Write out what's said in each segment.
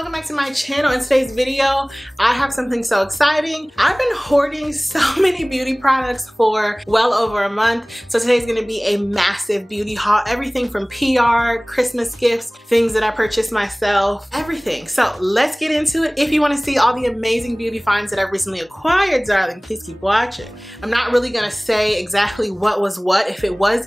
welcome back to my channel. In today's video, I have something so exciting. I've been hoarding so many beauty products for well over a month. So today's gonna be a massive beauty haul. Everything from PR, Christmas gifts, things that I purchased myself, everything. So let's get into it. If you wanna see all the amazing beauty finds that I've recently acquired, darling, please keep watching. I'm not really gonna say exactly what was what. If it was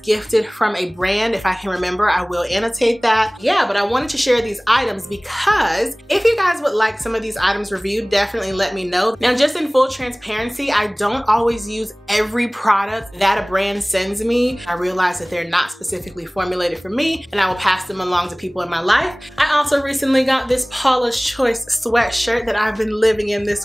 gifted from a brand, if I can remember, I will annotate that. Yeah, but I wanted to share these items because if you guys would like some of these items reviewed, definitely let me know. Now, just in full transparency, I don't always use every product that a brand sends me. I realize that they're not specifically formulated for me and I will pass them along to people in my life. I also recently got this Paula's Choice sweatshirt that I've been living in this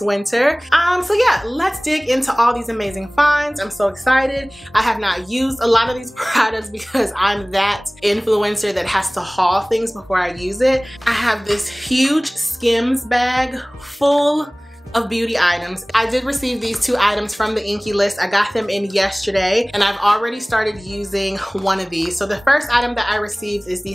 winter. Um, so yeah, let's dig into all these amazing finds. I'm so excited. I have not used a lot of these products because I'm that influencer that has to haul things before I use it. I have this huge Skims bag full of beauty items. I did receive these two items from the INKEY list. I got them in yesterday and I've already started using one of these. So the first item that I received is the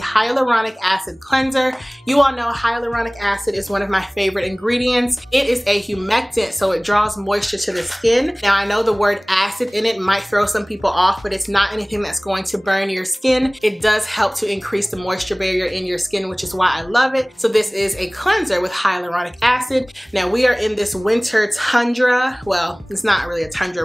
hyaluronic acid cleanser. You all know hyaluronic acid is one of my favorite ingredients. It is a humectant, so it draws moisture to the skin. Now I know the word acid in it might throw some people off, but it's not anything that's going to burn your skin. It does help to increase the moisture barrier in your skin, which is why I love it. So this is a cleanser with hyaluronic acid. Now we are in this winter tundra. Well, it's not really a tundra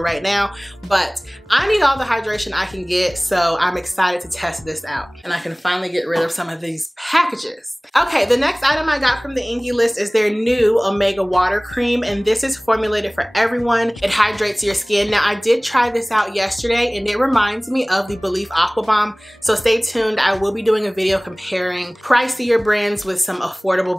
right now, but I need all the hydration I can get, so I'm excited to test this out. And I can finally get rid of some of these packages. Okay, the next item I got from the INKEY list is their new Omega Water Cream, and this is formulated for everyone. It hydrates your skin. Now, I did try this out yesterday, and it reminds me of the belif Aqua Bomb, so stay tuned. I will be doing a video comparing pricier brands with some affordable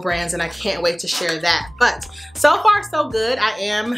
brands, and I can't wait to share that. But so far, so good. I am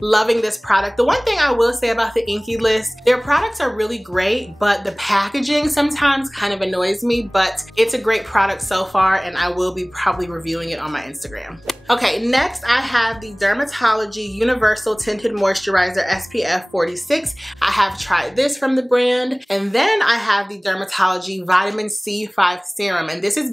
loving this product. The one thing I will say about the INKEY list, their products are really great, but the packaging sometimes kind of annoys me, but it's a great product so far and I will be probably reviewing it on my Instagram. Okay, next I have the Dermatology Universal Tinted Moisturizer SPF 46. I have tried this from the brand. And then I have the Dermatology Vitamin C5 Serum. And this is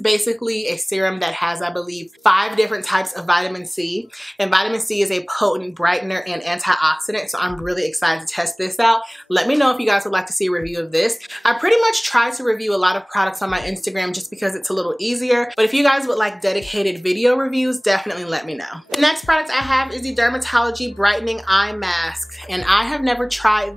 basically a serum that has, I believe, five different types of vitamin C. And vitamin C is a potent brightener and antioxidant. So I'm really excited to test this out. Let me know if you guys would like to see a review of this. I pretty much try to review a lot of products on my Instagram just because it's a little easier. But if you guys would like dedicated video reviews, definitely let me know. The next product I have is the Dermatology Brightening Eye Mask. And I have never tried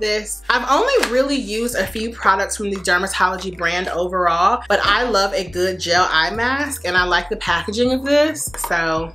this. I've only really used a few products from the Dermatology brand overall, but I love a good gel eye mask and I like the packaging of this. So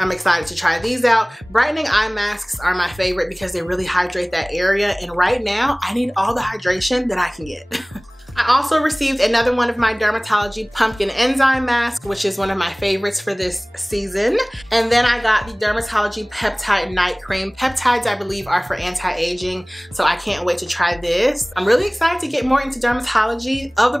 I'm excited to try these out. Brightening eye masks are my favorite because they really hydrate that area. And right now, I need all the hydration that I can get. I also received another one of my Dermatology Pumpkin Enzyme Mask, which is one of my favorites for this season. And then I got the Dermatology Peptide Night Cream. Peptides, I believe, are for anti-aging, so I can't wait to try this. I'm really excited to get more into dermatology. Of the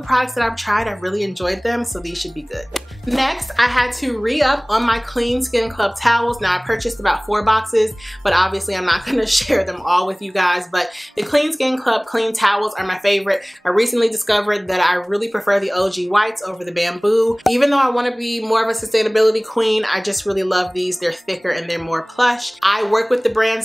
products that I've tried, I've really enjoyed them, so these should be good. Next, I had to re-up on my Clean Skin Club towels. Now, I purchased about four boxes, but obviously I'm not gonna share them all with you guys, but the Clean Skin Club clean towels are my favorite. I recently discovered that I really prefer the OG whites over the bamboo. Even though I wanna be more of a sustainability queen, I just really love these. They're thicker and they're more plush. I work with the brand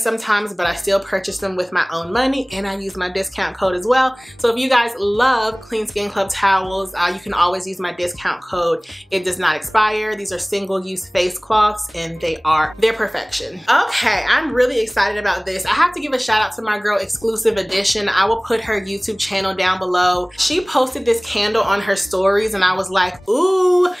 sometimes, but I still purchase them with my own money and I use my discount code as well. So if you guys love Clean Skin Club towels, uh, you can always use my discount code. It does not expire. These are single use face cloths and they are their perfection. Okay, I'm really excited about this. I have to give a shout out to my girl Exclusive Addition. I will put her YouTube channel down below. She posted this candle on her stories and I was like, ooh,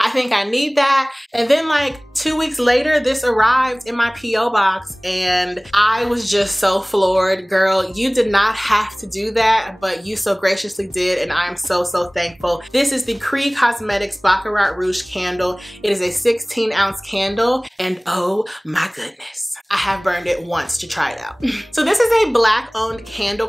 I think I need that. And then like two weeks later, this arrived in my P.O. box and I was just so floored. Girl, you did not have to do that, but you so graciously did and I'm so, so thankful. This is the Cree Cosmetics Baccarat Rouge candle. It is a 16 ounce candle and oh my goodness. I have burned it once to try it out. so this is a black owned candle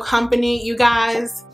company, you guys.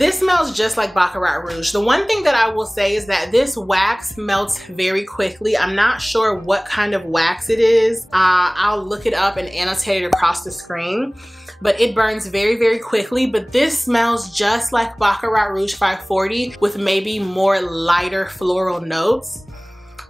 This smells just like Baccarat Rouge. The one thing that I will say is that this wax melts very quickly. I'm not sure what kind of wax it is. Uh, I'll look it up and annotate it across the screen but it burns very, very quickly. But this smells just like Baccarat Rouge 540 with maybe more lighter floral notes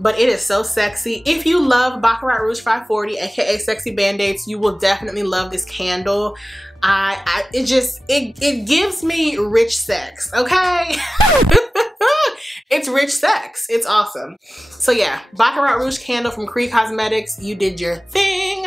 but it is so sexy. If you love Baccarat Rouge 540, aka Sexy Band-Aids, you will definitely love this candle. I, I it just, it, it gives me rich sex, okay? it's rich sex. It's awesome. So yeah, Baccarat Rouge candle from Cree Cosmetics. You did your thing.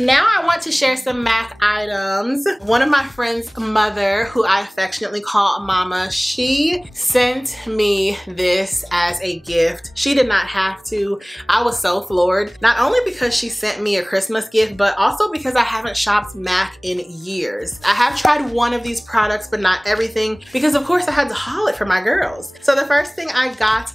Now I want to share some MAC items. One of my friend's mother, who I affectionately call Mama, she sent me this as a gift. She did not have to. I was so floored. Not only because she sent me a Christmas gift, but also because I haven't shopped MAC in years. I have tried one of these products, but not everything, because of course I had to haul it for my girls. So the first thing I got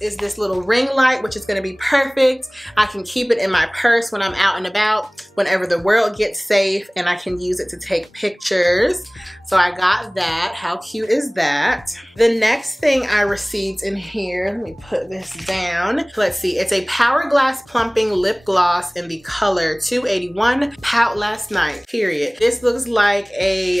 is this little ring light, which is gonna be perfect. I can keep it in my purse when I'm out and about, whenever the world gets safe and I can use it to take pictures. So I got that. How cute is that? The next thing I received in here, let me put this down. Let's see, it's a Power Glass Plumping Lip Gloss in the color 281 Pout Last Night, period. This looks like a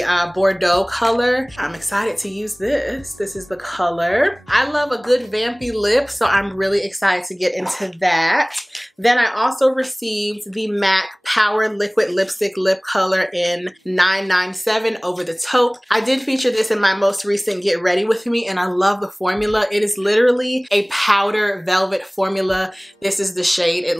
uh, Bordeaux color. I'm excited to use this. This is the color. I love a good vampy lip, so I'm really excited to get into that. Then I also received the MAC Power Liquid Lipstick Lip Color in 997 over the taupe. I did feature this in my most recent Get Ready With Me and I love the formula. It is literally a powder velvet formula. This is the shade. It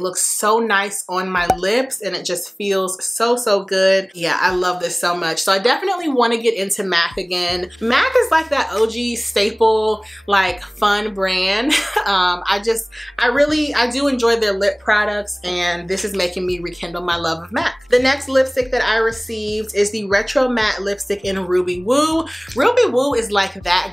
looks so nice on my lips and it just feels so, so good. Yeah, I love this so much. So I definitely want to get into MAC again. MAC is like that OG staple, like fun brand. um, I just, I really, I do enjoy their lip products and this is making me rekindle my love of MAC. The next lipstick that I received is the Retro Matte Lipstick in Ruby Woo. Ruby Woo is like that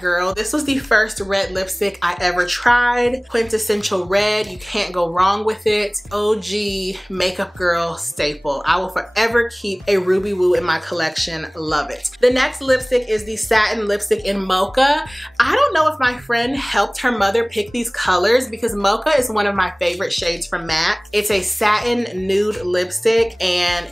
girl. This was the first red lipstick I ever tried. Quintessential red, you can't go wrong with it. OG makeup girl staple. I will forever keep a Ruby Woo in my collection, love it. The next lipstick is the Satin Lipstick in Mocha. I don't know if my friend helped her mother pick these colors because Mocha is one of my favorite shades from MAC. It's a satin nude lipstick and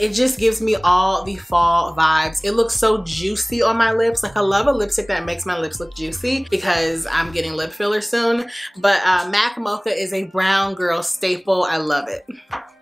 it just gives me all the fall vibes. It looks so juicy on my lips. Like I love a lipstick that makes my lips look juicy because I'm getting lip filler soon. But uh, MAC Mocha is a brown girl staple. I love it.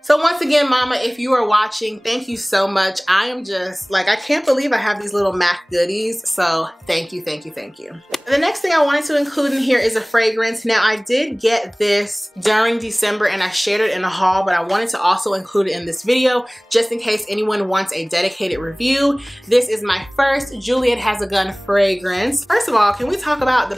So once again, mama, if you are watching, thank you so much. I am just like, I can't believe I have these little MAC goodies. So thank you, thank you, thank you. The next thing I wanted to include in here is a fragrance. Now I did get this during December and I shared it in a haul, but I wanted to also include it in this video just in case anyone wants a dedicated review. This is my first Juliette Has a Gun fragrance. First of all, can we talk about the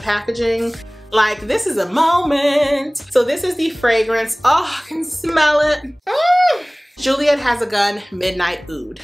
packaging? Like this is a moment. So this is the fragrance. Oh, I can smell it. Mm. Juliette has a gun, Midnight Oud.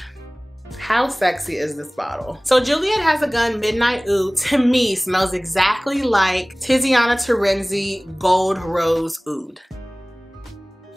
How sexy is this bottle? So Juliette has a gun Midnight Oud to me smells exactly like Tiziana Terenzi Gold Rose Oud.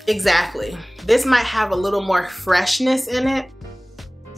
Exactly. This might have a little more freshness in it,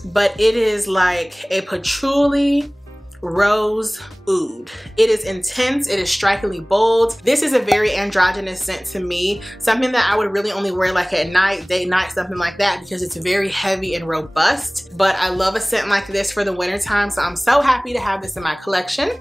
but it is like a patchouli Rose Oud. It is intense, it is strikingly bold. This is a very androgynous scent to me. Something that I would really only wear like at night, day, night, something like that because it's very heavy and robust. But I love a scent like this for the winter time. So I'm so happy to have this in my collection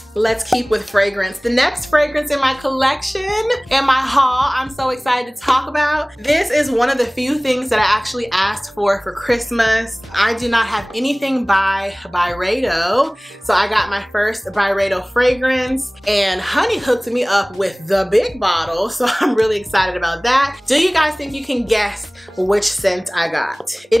let's keep with fragrance. The next fragrance in my collection and my haul I'm so excited to talk about. This is one of the few things that I actually asked for for Christmas. I do not have anything by Byredo. So I got my first Byredo fragrance and Honey hooked me up with the big bottle. So I'm really excited about that. Do you guys think you can guess which scent I got? It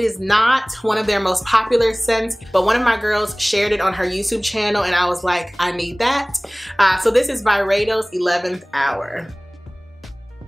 is not one of their most popular scents, but one of my girls shared it on her YouTube channel and I was like, I need that. Uh, so this is Byredo's 11th Hour.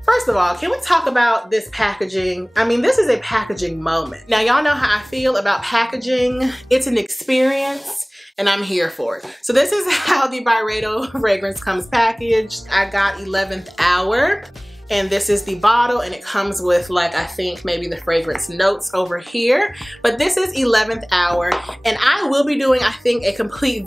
First of all, can we talk about this packaging? I mean, this is a packaging moment. Now, y'all know how I feel about packaging. It's an experience and I'm here for it. So this is how the Byredo fragrance comes packaged. I got 11th Hour and this is the bottle and it comes with like I think maybe the fragrance notes over here. But this is 11th hour and I will be doing I think a complete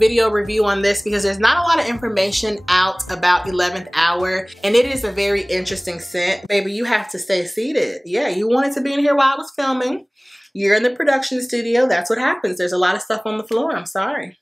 video review on this because there's not a lot of information out about 11th hour and it is a very interesting scent. Baby you have to stay seated. Yeah you wanted to be in here while I was filming. You're in the production studio. That's what happens. There's a lot of stuff on the floor. I'm sorry.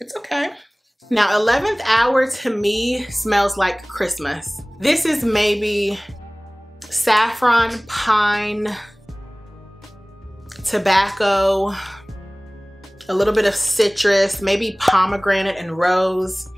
It's okay now 11th hour to me smells like Christmas. This is maybe saffron, pine, tobacco, a little bit of citrus, maybe pomegranate and rose.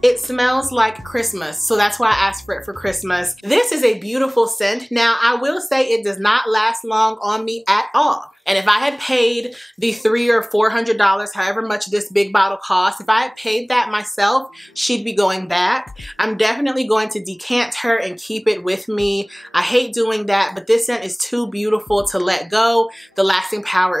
It smells like Christmas, so that's why I asked for it for Christmas. This is a beautiful scent. Now, I will say it does not last long on me at all. And if I had paid the three or four hundred dollars, however much this big bottle costs, if I had paid that myself, she'd be going back. I'm definitely going to decant her and keep it with me. I hate doing that, but this scent is too beautiful to let go. The lasting power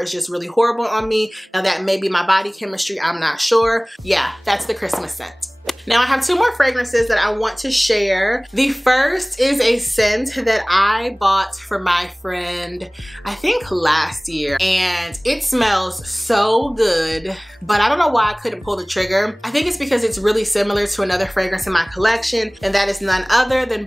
is just really horrible on me. Now that may be my body chemistry, I'm not sure. Yeah, that's the Christmas scent. Now I have two more fragrances that I want to share. The first is a scent that I bought for my friend, I think last year. And it smells so good, but I don't know why I couldn't pull the trigger. I think it's because it's really similar to another fragrance in my collection, and that is none other than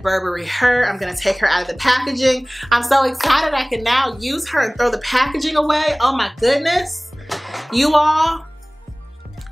Burberry Her. I'm gonna take her out of the packaging. I'm so excited I can now use her and throw the packaging away. Oh my goodness. You all,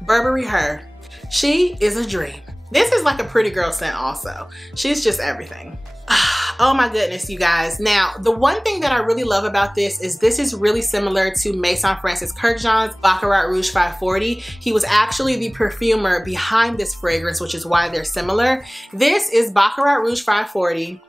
Burberry Her. She is a dream. This is like a pretty girl scent also. She's just everything. Oh my goodness, you guys. Now, the one thing that I really love about this is this is really similar to Maison Francis Kurkdjian's Baccarat Rouge 540. He was actually the perfumer behind this fragrance, which is why they're similar. This is Baccarat Rouge 540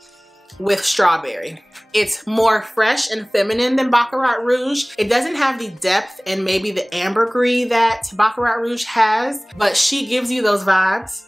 with strawberry. It's more fresh and feminine than Baccarat Rouge. It doesn't have the depth and maybe the ambergris that Baccarat Rouge has, but she gives you those vibes.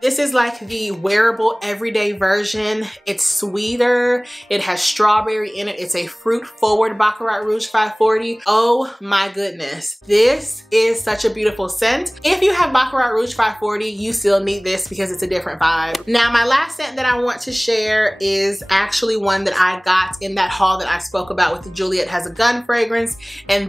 This is like the wearable everyday version. It's sweeter. It has strawberry in it. It's a fruit forward Baccarat Rouge 540. Oh my goodness. This is such a beautiful scent. If you have Baccarat Rouge 540, you still need this because it's a different vibe. Now my last scent that I want to share is actually one that I got in that haul that I spoke about with the Juliette Has a Gun fragrance. And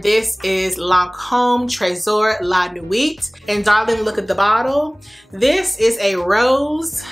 this is Lancome Trésor La Nuit. And darling, look at the bottle. This is a rose,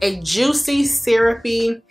a juicy, syrupy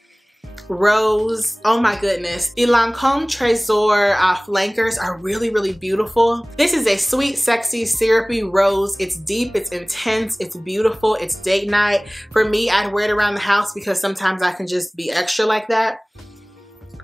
rose. Oh my goodness. The Lancome Trésor uh, flankers are really, really beautiful. This is a sweet, sexy, syrupy rose. It's deep, it's intense, it's beautiful, it's date night. For me, I'd wear it around the house because sometimes I can just be extra like that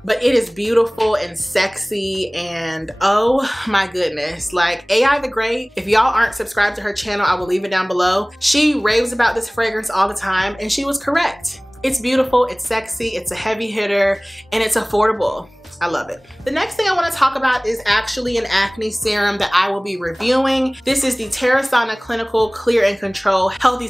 but it is beautiful and sexy and oh my goodness like AI the Great if y'all aren't subscribed to her channel I will leave it down below she raves about this fragrance all the time and she was correct it's beautiful it's sexy it's a heavy hitter and it's affordable I love it. The next thing I wanna talk about is actually an acne serum that I will be reviewing. This is the Terasana Clinical Clear and Control Healthy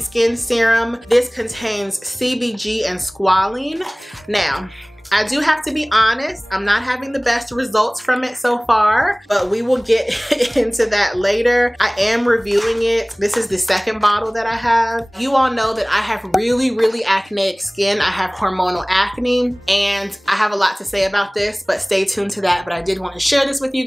Skin Serum. This contains CBG and squalene. Now, I do have to be honest, I'm not having the best results from it so far, but we will get into that later. I am reviewing it. This is the second bottle that I have. You all know that I have really, really acneic skin. I have hormonal acne and I have a lot to say about this, but stay tuned to that. But I did want to share this with you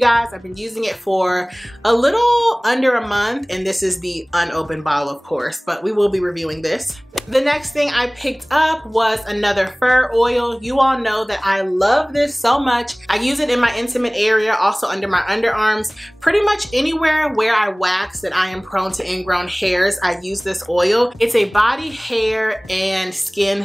guys. I've been using it for a little under a month and this is the unopened bottle, of course, but we will be reviewing this. The next thing I picked up was another fur oil. You all know know that I love this so much. I use it in my intimate area, also under my underarms. Pretty much anywhere where I wax that I am prone to ingrown hairs, I use this oil. It's a body, hair, and skin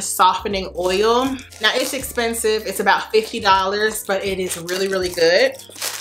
softening oil. Now it's expensive, it's about $50, but it is really, really good.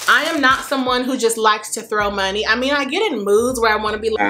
I am not someone who just likes to throw money. I mean, I get in moods where I wanna be like,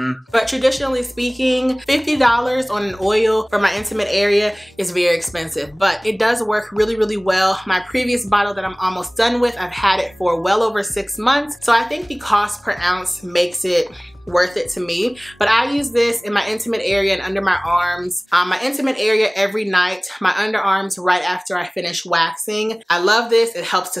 but traditionally speaking, $50 on an oil for my intimate area is very expensive, but it does work really, really well. My previous bottle that I'm almost done with, I've had it for well over six months. So I think the cost per ounce makes it worth it to me. But I use this in my intimate area and under my arms. Um, my intimate area every night, my underarms right after I finish waxing. I love this. It helps to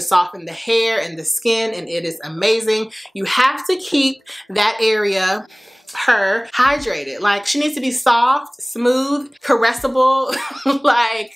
soften the hair and the skin and it is amazing. You have to keep that area her hydrated. Like she needs to be soft, smooth, caressable, like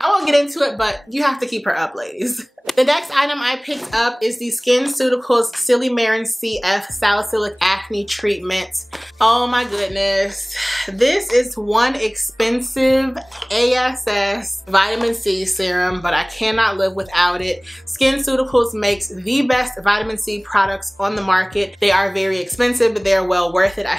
I won't get into it, but you have to keep her up, ladies. The next item I picked up is the SkinCeuticals Silymarin CF Salicylic Acne Treatment. Oh my goodness. This is one expensive ASS vitamin C serum, but I cannot live without it. SkinCeuticals makes the best vitamin C products on the market. They are very expensive, but they're well worth it. I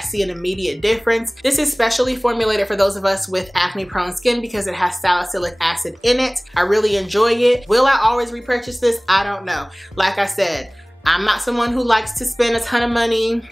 see an immediate difference. This is specially formulated for those of us with acne prone skin because it has salicylic acid in it. I really enjoy it. Will I always repurchase this? I don't know. Like I said, I'm not someone who likes to spend a ton of money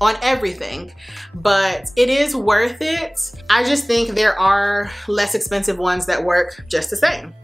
on everything, but it is worth it. I just think there are less expensive ones that work just the same,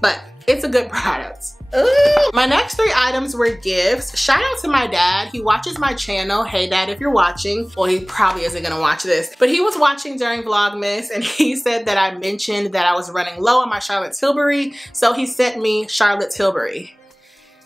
but it's a good product. Ooh. My next three items were gifts. Shout out to my dad. He watches my channel. Hey dad, if you're watching, well he probably isn't gonna watch this, but he was watching during Vlogmas and he said that I mentioned that I was running low on my Charlotte Tilbury. So he sent me Charlotte Tilbury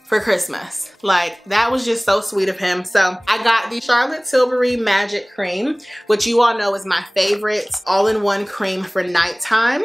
for Christmas. Like that was just so sweet of him. So I got the Charlotte Tilbury Magic Cream, which you all know is my favorite all-in-one cream for nighttime.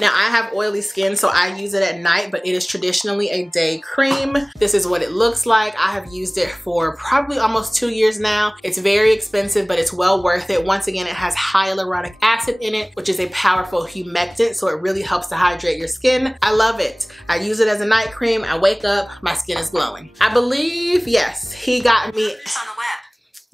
Now I have oily skin, so I use it at night, but it is traditionally a day cream. This is what it looks like. I have used it for probably almost two years now. It's very expensive, but it's well worth it. Once again, it has hyaluronic acid in it, which is a powerful humectant, so it really helps to hydrate your skin. I love it. I use it as a night cream. I wake up, my skin is glowing. I believe, yes, he got me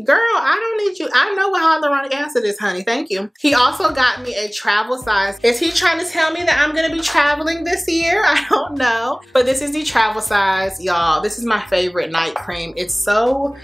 Girl, I don't need you. I know what hyaluronic acid is, honey. Thank you. He also got me a travel size. Is he trying to tell me that I'm going to be traveling this year? I don't know. But this is the travel size, y'all. This is my favorite night cream. It's so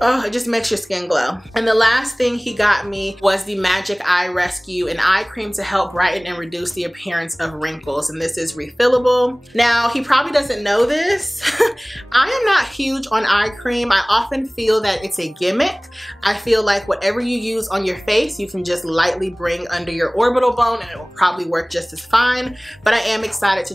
Oh, it just makes your skin glow. And the last thing he got me was the Magic Eye Rescue, an eye cream to help brighten and reduce the appearance of wrinkles. And this is refillable. Now, he probably doesn't know this. I am not huge on eye cream. I often feel that it's a gimmick. I feel like whatever you use on your face, you can just lightly bring under your orbital bone and it will probably work just as fine. But I am excited to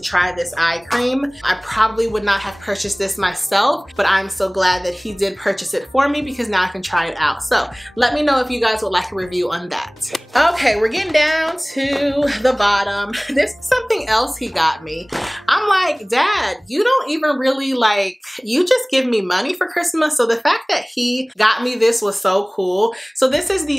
try this eye cream. I probably would not have purchased this myself, but I'm so glad that he did purchase it for me because now I can try it out. So let me know if you guys would like a review on that. Okay, we're getting down to the bottom. This is something else he got me. I'm like, dad, you don't even really like, you just give me money for Christmas. So the fact that he got me this was so cool. So this is the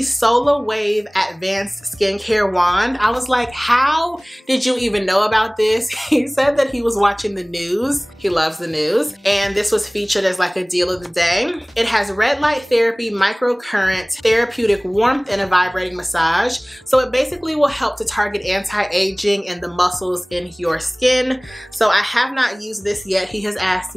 SolaWave Advanced Skincare Wand. I was like, how did you even know about this? He said that he was watching the news. He loves the news. And this was featured as like a deal of the day. It has red light therapy, microcurrent, therapeutic warmth, and a vibrating massage. So it basically will help to target anti-aging and the muscles in your skin. So I have not used this yet. He has asked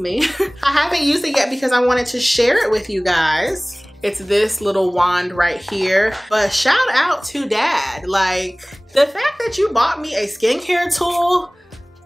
me. I haven't used it yet because I wanted to share it with you guys. It's this little wand right here. But shout out to dad. Like the fact that you bought me a skincare tool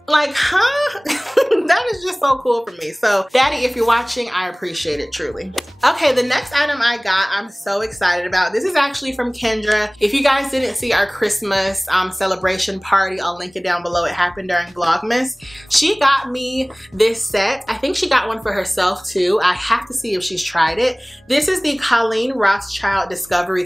like, huh? that is just so cool for me. So daddy, if you're watching, I appreciate it truly. Okay, the next item I got, I'm so excited about. This is actually from Kendra. If you guys didn't see our Christmas um, celebration party, I'll link it down below. It happened during Vlogmas. She got me this set. I think she got one for herself too. I have to see if she's tried it. This is the Colleen Rothschild Discovery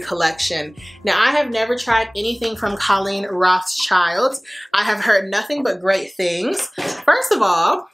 Collection. Now, I have never tried anything from Colleen Rothschild. I have heard nothing but great things things. First of all,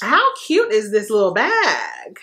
how cute is this little bag?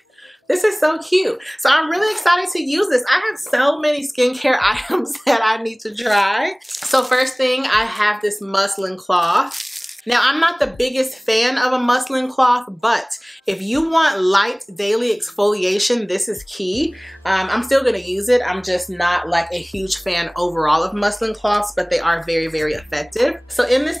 This is so cute. So I'm really excited to use this. I have so many skincare items that I need to try. So first thing, I have this muslin cloth. Now, I'm not the biggest fan of a muslin cloth, but if you want light daily exfoliation, this is key. Um, I'm still gonna use it. I'm just not like a huge fan overall of muslin cloths, but they are very, very effective. So in this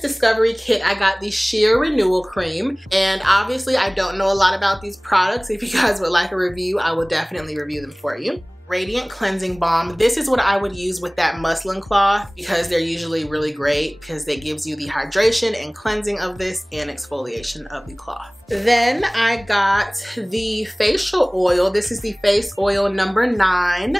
discovery kit, I got the Sheer Renewal Cream. And obviously I don't know a lot about these products. If you guys would like a review, I will definitely review them for you. Radiant Cleansing Balm. This is what I would use with that muslin cloth because they're usually really great because it gives you the hydration and cleansing of this and exfoliation of the cloth. Then I got the facial oil. This is the face oil number nine.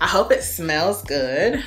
I hope it smells good.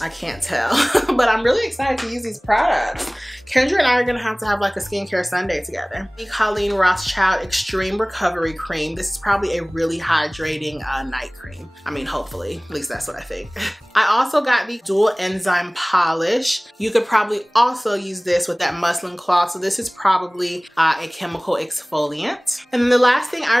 I can't tell. but I'm really excited to use these products. Kendra and I are gonna have to have like a skincare Sunday together. The Colleen Rothschild Extreme Recovery Cream. This is probably a really hydrating uh, night cream. I mean, hopefully, at least that's what I think. I also got the Dual Enzyme Polish. You could probably also use this with that muslin cloth. So this is probably uh, a chemical exfoliant. And the last thing I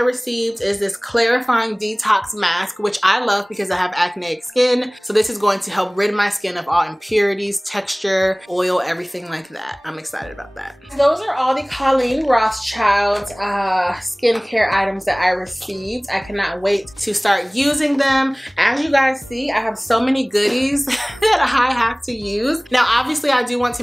received is this clarifying detox mask, which I love because I have acneic skin. So this is going to help rid my skin of all impurities, texture, oil, everything like that. I'm excited about that. Those are all the Colleen Rothschild uh, skincare items that I received. I cannot wait to start using them. As you guys see, I have so many goodies that I have to use. Now, obviously, I do want to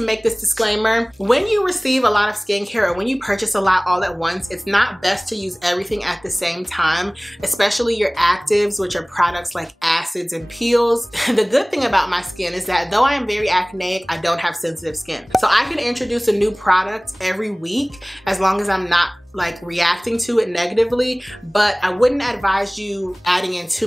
make this disclaimer. When you receive a lot of skincare or when you purchase a lot all at once, it's not best to use everything at the same time, especially your actives, which are products like acids and peels. the good thing about my skin is that though I am very acneic, I don't have sensitive skin. So I can introduce a new product every week as long as I'm not like reacting to it negatively, but I wouldn't advise you adding in too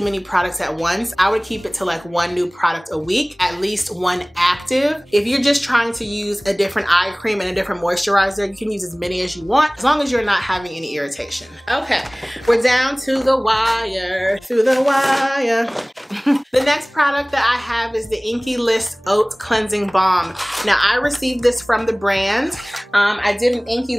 many products at once. I would keep it to like one new product a week, at least one active. If you're just trying to use a different eye cream and a different moisturizer, you can use as many as you want, as long as you're not having any irritation. Okay, we're down to the wire, to the wire. the next product that I have is the INKEY List Oat Cleansing Balm. Now I received this from the brand. Um, I did an INKEY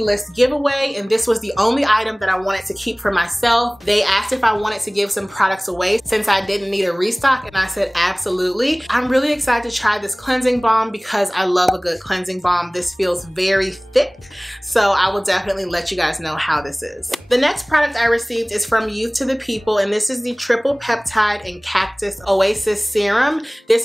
List giveaway and this was the only item that I wanted to keep for myself. They asked if I wanted to give some products away since I didn't need a restock and I said absolutely. I'm really excited to try this cleansing balm because I love a good cleansing balm. This feels very thick, so I will definitely let you guys know how this is. The next product I received is from Youth to the People and this is the Triple Peptide and Cactus Oasis Serum. This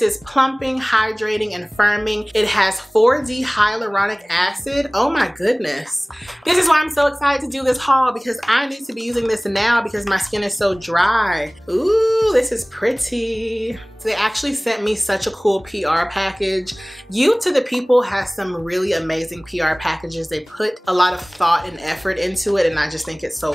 is plumping, hydrating, and firming. It has 4D hyaluronic acid. Oh my goodness. This is why I'm so excited to do this haul because I need to be using this now because my skin is so dry. Ooh, this is pretty. They actually sent me such a cool PR package. Youth to the People has some really amazing PR packages. They put a lot of thought and effort into it and I just think it's so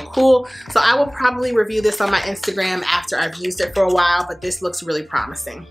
cool. So I will probably review this on my Instagram after I've used it for a while, but this looks really promising.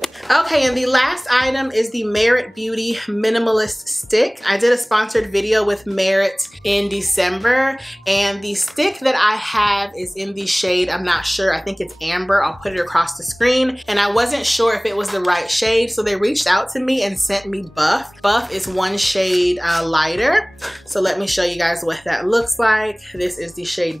Okay, and the last item is the Merit Beauty Minimalist Stick. I did a sponsored video with Merit in December, and the stick that I have is in the shade, I'm not sure, I think it's Amber. I'll put it across the screen, and I wasn't sure if it was the right shade, so they reached out to me and sent me Buff. Buff is one shade uh, lighter, so let me show you guys what that looks like. This is the shade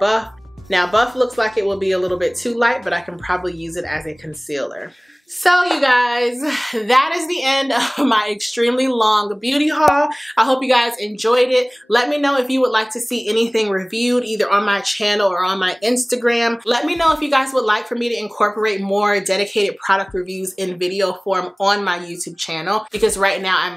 Buff. Now, Buff looks like it will be a little bit too light, but I can probably use it as a concealer. So you guys, that is the end of my extremely long beauty haul. I hope you guys enjoyed it. Let me know if you would like to see anything reviewed either on my channel or on my Instagram. Let me know if you guys would like for me to incorporate more dedicated product reviews in video form on my YouTube channel because right now I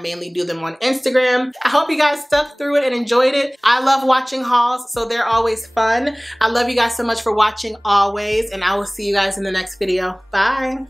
mainly do them on Instagram. I hope you guys stuck through it and enjoyed it. I love watching hauls, so they're always fun. I love you guys so much for watching always, and I will see you guys in the next video. Bye.